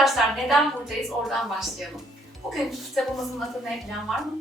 Arkadaşlar neden buradayız? Oradan başlayalım. Bugünkü kitabımızın adı ne? Bilen var mı?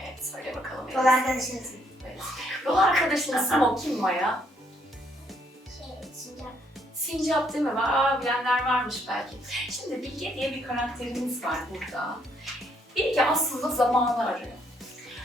Evet, söyle bakalım. Yol arkadaşınız. Evet. Yol arkadaşınız mı o kim Maya? Şey, sincap. Sincap değil mi? Aa, bilenler varmış belki. Şimdi Bilge diye bir karakterimiz var burada. Bilge aslında zamanı arıyor.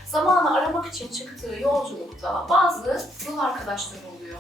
Zamanı aramak için çıktığı yolculukta bazı yol arkadaşları oluyor.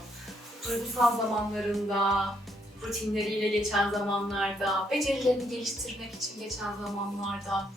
Duygusal zamanlarında, rutinleriyle geçen zamanlarda, becerilerini geliştirmek için geçen zamanlarda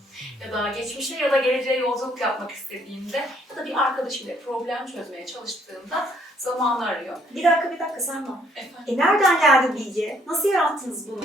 ya da geçmişe ya da geleceğe yolculuk yapmak istediğinde ya da bir arkadaşıyla problem çözmeye çalıştığında zamanı arıyor. Bir dakika bir dakika Selma. Efendim? E nereden geldi bilgi? Nasıl yarattınız bunu?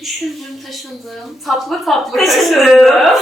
Düşündüm, taşındım, tatlı tatlı Taşındım.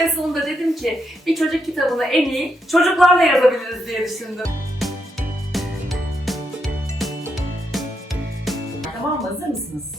En sonunda dedim ki bir çocuk kitabını en iyi çocuklarla yazabiliriz diye düşündüm. Tamam? Hazır mısınız?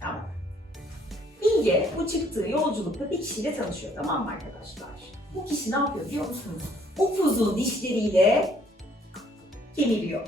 Tamam. Bilge bu çıktığı yolculukta bir kişiyle tanışıyor tamam mı arkadaşlar? Bu kişi ne yapıyor biliyor musunuz? Upuzun dişleriyle kemiriyor.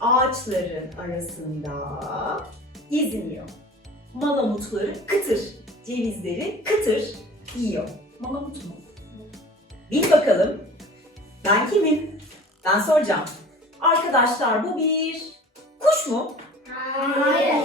Ağaçların arasında geziniyor. Malamutları kıtır, cevizleri kıtır yiyor. Malamut mu? Bil bakalım. Ben kimim? Ben soracağım. Arkadaşlar bu bir kuş mu? Hayır.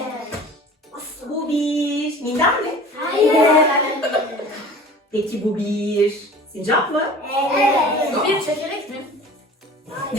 Bu bir minder mi? Hayır. Peki bu bir sincap mı? Evet. Bir çekerek mi?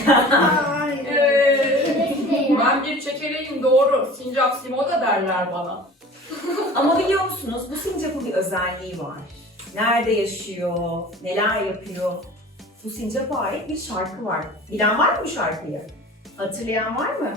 Hayır. ben bir çekeleğim doğru. Sincap Simoda derler bana. Ama biliyor musunuz bu sincapın bir özelliği var. Nerede yaşıyor, neler yapıyor? Bu sincapa ait bir şarkı var. Bilen var mı bu şarkıyı? Hatırlayan var mı?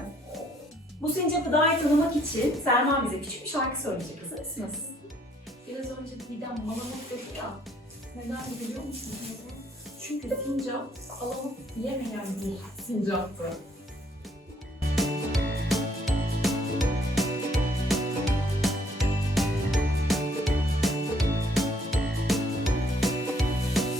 Bu sincapı daha iyi tanımak için Selma bize küçük bir şarkı söyleyecek. Hazır mısınız? Biraz önce Didem malamut dedi ya. Neden biliyor musunuz? Çünkü sincap palamut yemeyen bir sincaptı.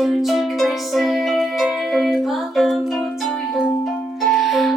Bir küçük meşe palamutuyum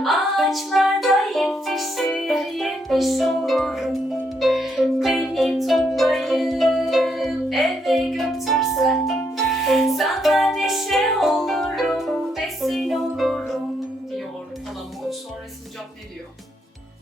Ağaçlarda yetişir yemiş olurum Beni toplayıp eve götürsen Sana neşe olurum, besin olurum Diyor palamut. Sonra sincap ne diyor?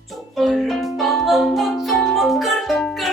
Toplarım palamutumu kır kır kır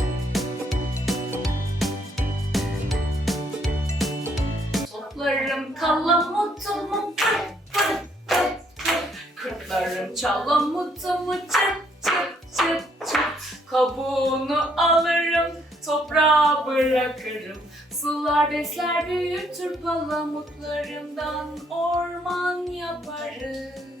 Kırklarım çalamutumu çıt çıt çıt çıt Kabuğunu alırım toprağa bırakırım. Sular besler büyütür palamutlarımdan. Orman yaparım.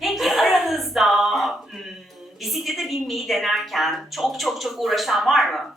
Peki aranızda hmm, bisiklete binmeyi denerken çok çok çok uğraşan var mı?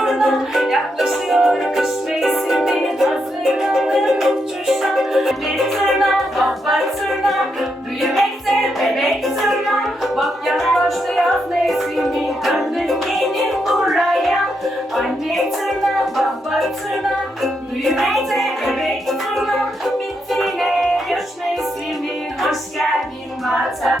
Büyümekte bebek turna Bitti yine göç mevsimi, hoş geldin vatan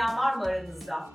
oynayan var mı aranızda?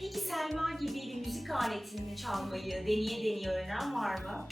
Peki Selma gibi bir müzik aletini çalmayı deneye deneye öğrenen var mı?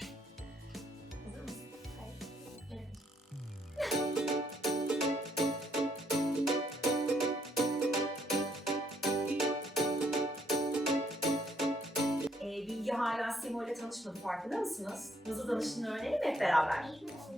Simo ile tanışmadı farkında mısınız? Nasıl tanıştığını öğrenelim hep beraber.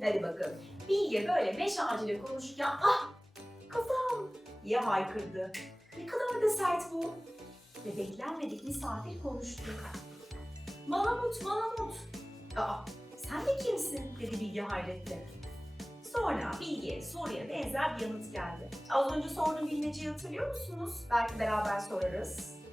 Hadi bakalım. Bilge böyle meş ağacıyla konuşurken ah kafam diye haykırdı. Ne kadar da sert bu. Ve beklenmedik misafir konuştu. Malamut, Malamut. Aa, sen de kimsin? dedi Bilge hayretle. Sonra Bilge soruya benzer bir yanıt geldi. Az önce sorduğum bilmeceyi hatırlıyor musunuz? Belki beraber sorarız.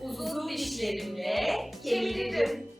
Uzun dişlerimle kemiririm.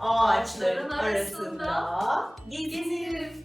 Ağaçların arasında gezinirim.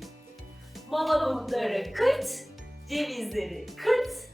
Malamutları kırt, cevizleri kırt,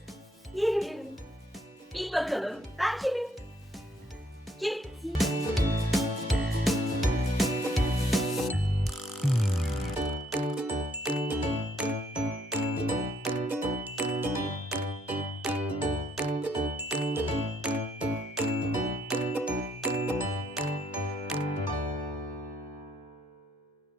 yerim. Bil bakalım ben kimim? Kim?